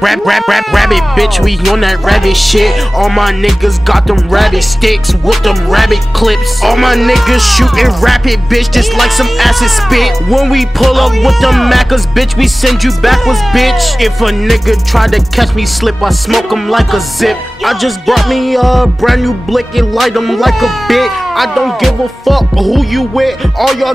rap, rap, rap, rabbit, bitch. We on that rabbit shit. All my niggas got them rabbit sticks with them rabbit clips. All my niggas shooting rapid, bitch, just like some acid spit. When we pull up with them Maccas, bitch, we send you backwards, bitch. If a nigga try to catch me slip, I smoke him like a zip. I just brought me a brand new blick and light him like a bit. I don't give a fuck who you with, all y'all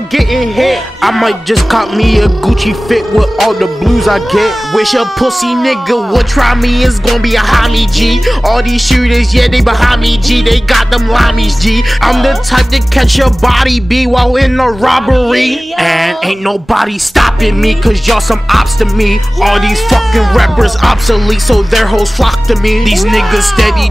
getting hit. I might just cop me a Gucci fit with all the blues I get. Wish a pussy nigga would try me, it's gonna be a homie G. All these shooters, yeah, they behind me G. They got them limies G. I'm the type to catch your body B while in a robbery. And ain't nobody stopping me, cause y'all some ops to me. All these fucking rappers obsolete, so their hoes flock to me. These niggas steady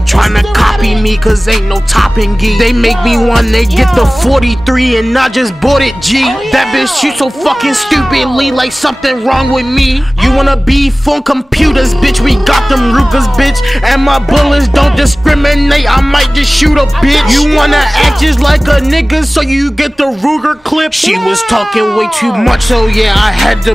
tryna copy me, cause ain't no topping G. They make me wanna get the 43 and I just bought it G. Oh, that bitch shoot so fucking stupidly, like something wrong with me. You wanna be on computers, bitch? We got them Rugers, bitch. And my bullets don't discriminate, I might just shoot a bitch. You wanna act just like a nigga, so you get the Ruger clip? She was talking way too much, so yeah, I had to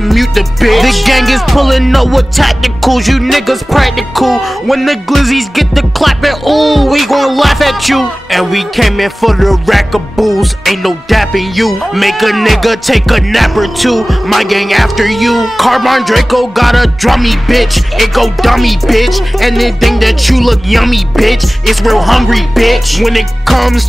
mute the bitch. The gang is pulling up with tacticals, you niggas practical. When the glizzies get the clapping, ooh, we gon' laugh you. And we came in for the rack of booze, ain't no dapping you. Make a nigga take a nap or two, my gang after you. Carbon Draco got a drummy bitch, it go dummy bitch. Anything that you look yummy bitch, it's real hungry bitch. When it comes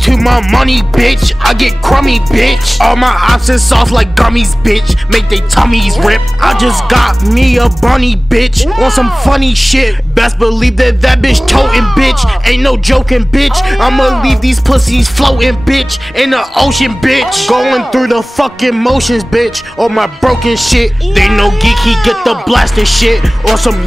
to my money bitch, I get crummy bitch. All my ops is soft like gummies bitch, make they tummies rip. I just got me a bunny bitch, on some funny shit. Best believe that that bitch toting bitch, ain't no joking bitch. I'ma leave these pussies floating bitch, in the ocean bitch. Oh, Going through the fucking motions bitch, on my broken shit. They know geek, he get the blasting shit, or some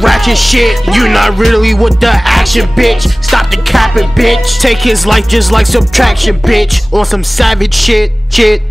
ratchet shit. You not really with the action bitch, stop the capping bitch. Take his life just like subtraction bitch, on some savage shit, shit.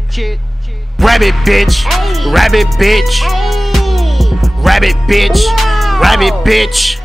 Rabbit bitch, rabbit bitch, rabbit bitch, rabbit bitch.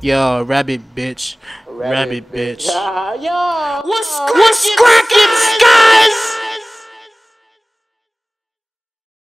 Yo, rabbit bitch, rabbit bitch. Ah, yo. What's what's cracking, guys?